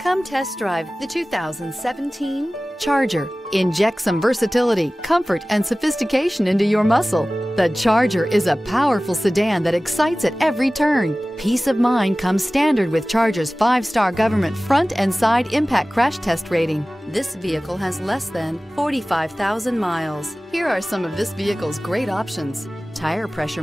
Come test drive the 2017 Charger. Inject some versatility, comfort, and sophistication into your muscle. The Charger is a powerful sedan that excites at every turn. Peace of mind comes standard with Charger's five star government front and side impact crash test rating. This vehicle has less than 45,000 miles. Here are some of this vehicle's great options tire pressure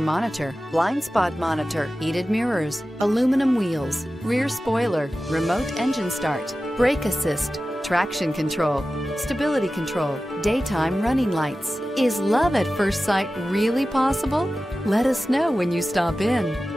monitor, blind spot monitor, heated mirrors, aluminum wheels, rear spoiler, remote engine start, brake assist, traction control, stability control, daytime running lights. Is love at first sight really possible? Let us know when you stop in.